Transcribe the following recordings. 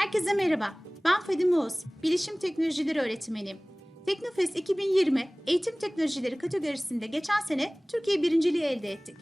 Herkese merhaba. Ben Fadime Oğuz, Bilişim Teknolojileri Öğretmeniyim. Teknofest 2020 Eğitim Teknolojileri kategorisinde geçen sene Türkiye birinciliği elde ettik.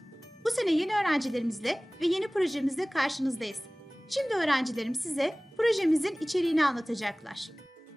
Bu sene yeni öğrencilerimizle ve yeni projemizle karşınızdayız. Şimdi öğrencilerim size projemizin içeriğini anlatacaklar.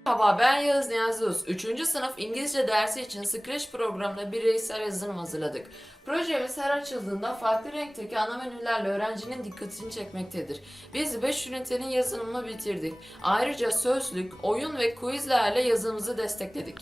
Merhaba ben Yağız Niyazi Uz. 3. sınıf İngilizce dersi için Scratch programında bireysel yazılım hazırladık. Projemiz her açıldığında farklı renkteki ana menülerle öğrencinin dikkatini çekmektedir. Biz 5 ünitenin yazılımını bitirdik. Ayrıca sözlük, oyun ve quizlerle yazımızı destekledik.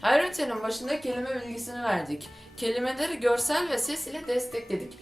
Her ünitenin başında kelime bilgisini verdik. Kelimeleri görsel ve ses ile destekledik.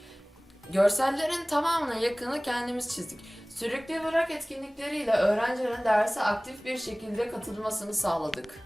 Görsellerin tamamına yakını kendimiz çizdik. Sürükle bırak etkinlikleriyle öğrencilerin derse aktif bir şekilde katılmasını sağladık.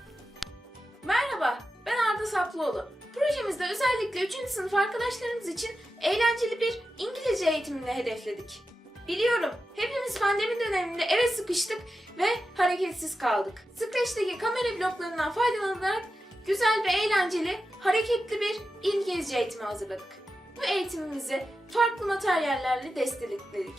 Merhaba, ben Arda Saplıoğlu. Projemizde özellikle 3. sınıf arkadaşlarımız için eğlenceli bir İngilizce eğitimini hedefledik. Biliyorum, hepimiz pandemi döneminde eve sıkıştık ve hareketsiz kaldık. Scratch'teki kamera bloklarından faydalanarak güzel ve eğlenceli, hareketli bir İngilizce eğitimi hazırladık. Bu eğitimimizi farklı materyallerle destekledik.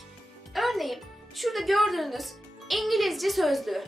Örneğin şurada gördüğünüz İngilizce sözlüğü.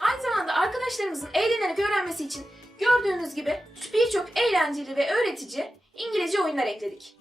Aynı zamanda arkadaşlarımızın eğlenerek öğrenmesi için gördüğünüz gibi birçok eğlenceli ve öğretici İngilizce oyunlar ekledik.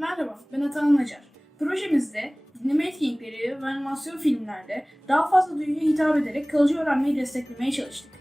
Merhaba, ben Atahan Acar. Projemizde dinleme etkinlikleri ve animasyon filmlerde daha fazla duyuya hitap ederek kalıcı öğrenmeyi desteklemeye çalıştık.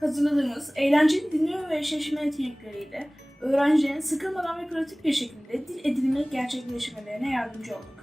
Hazırladığımız eğlenceli dinleme ve eşleşme etkinlikleriyle öğrencilerin sıkılmadan ve pratik bir şekilde dil edinme gerçekleşmelerine yardımcı olduk.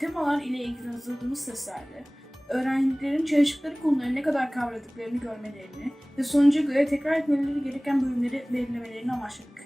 Temalar ile ilgili hazırladığımız testlerde öğrencilerin çalıştıkları konuları ne kadar kavradıklarını görmelerini ve sonuca göre tekrar etmeleri gereken bölümleri belirlemelerini amaçladık.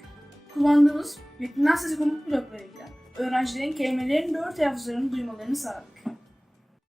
Kullandığımız metinden sesi komut bloklarıyla öğrencilerin kelimelerin doğru telaffuzlarını duymalarını sağladık.